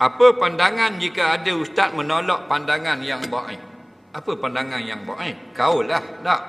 Apa pandangan jika ada ustaz menolak pandangan yang baik? Apa pandangan yang baik? Kau lah, tak.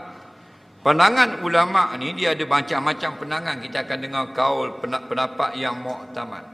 Pandangan ulama ni dia ada macam-macam pandangan. Kita akan dengar kaul pendapat yang muktamad,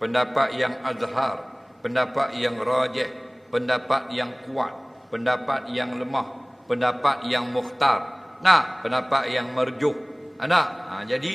pendapat yang azhar, pendapat yang rajih, pendapat yang kuat, pendapat yang lemah, pendapat yang mukhtar. Nah, pendapat yang merjuh. Ada. Ha, jadi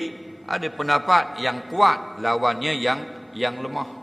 ada pendapat yang kuat lawannya yang yang lemah.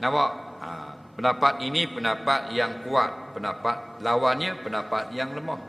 Nampak? Ha, pendapat ini pendapat yang kuat. Pendapat lawannya pendapat yang lemah.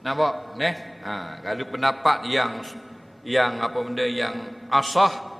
Nampak? Neh? Ha, kalau pendapat yang yang apa benda yang asah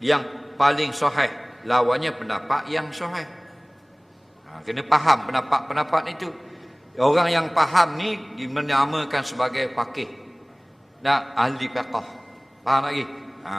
yang paling sahih lawannya pendapat yang sahih. Ha, kena faham pendapat-pendapat itu. Orang yang faham ni dinamakan sebagai faqih. Nah, ahli fiqh. Faham lagi? Ha,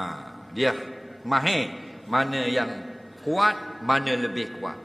dia mahir mana yang kuat mana lebih kuat.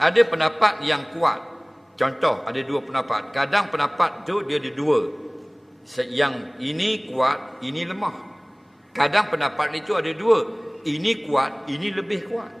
Ada pendapat yang kuat. Contoh ada dua pendapat. Kadang pendapat tu dia ada dua. Yang ini kuat ini lemah. Kadang pendapat itu ada dua. Ini kuat ini lebih kuat.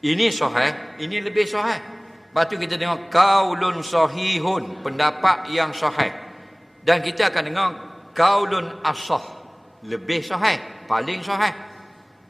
Ini sahih ini lebih sahih. Lepas tu kita dengar kaulun sahihun pendapat yang sahih. Dan kita akan dengar kaulun asah lebih sahih paling sahih.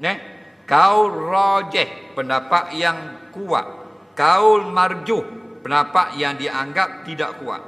Ne Kaul rajih, pendapat yang kuat. Kaul marjuh, pendapat yang dianggap tidak kuat.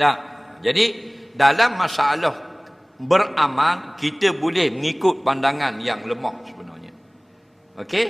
Nah, jadi dalam masalah beramal, kita boleh mengikut pandangan yang lemah sebenarnya. Okey?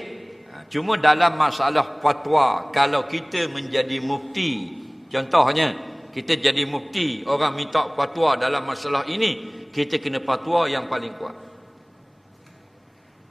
Ha, cuma dalam masalah fatwa, kalau kita menjadi mufti, contohnya, kita jadi mufti, orang minta fatwa dalam masalah ini, kita kena fatwa yang paling kuat.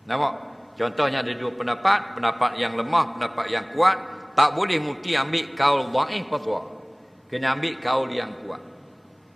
Nampak? Contohnya ada dua pendapat, pendapat yang lemah, pendapat yang kuat, tak boleh mufti ambil kaul dhaif fatwa. Kena ambil kaul yang kuat.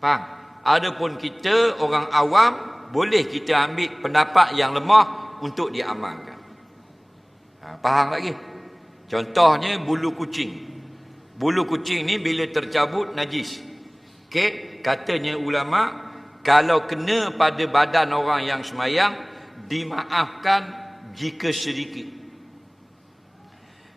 Faham? Adapun kita orang awam boleh kita ambil pendapat yang lemah untuk diamalkan. Ha, faham lagi? Contohnya bulu kucing. Bulu kucing ni bila tercabut najis. Okey, katanya ulama kalau kena pada badan orang yang semayang dimaafkan jika sedikit.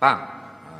Faham? Ha,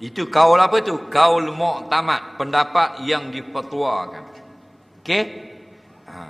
itu kaul apa tu? Kaul mu'tamad, pendapat yang difatwakan. Okey? Ha,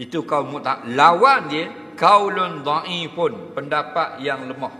itu kaul mu'tamad. Lawan dia kaulun dhaifun, pendapat yang lemah.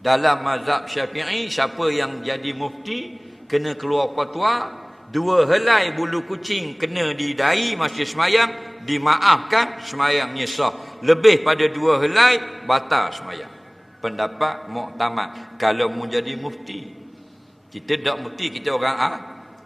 Dalam mazhab Syafi'i, siapa yang jadi mufti kena keluar fatwa, dua helai bulu kucing kena didai masa semayang, dimaafkan semayangnya sah lebih pada dua helai batal semayang. Pendapat muktamad kalau mau jadi mufti kita tak mufti kita orang ah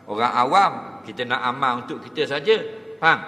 orang awam kita nak amal untuk kita saja. Faham?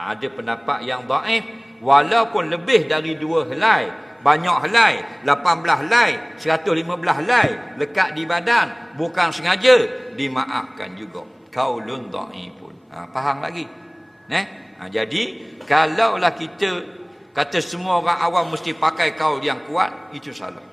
Ada pendapat yang dhaif walaupun lebih dari dua helai banyak helai 18 helai 115 helai lekat di badan bukan sengaja dimaafkan juga. Kaulun dhaif pun. Ha, faham lagi? Eh ha, jadi kalaulah kita Kata semua orang awam mesti pakai kaul yang kuat, itu salah.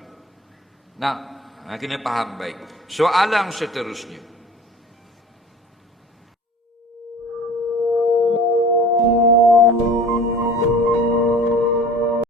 Nah, kena faham baik. Soalan seterusnya.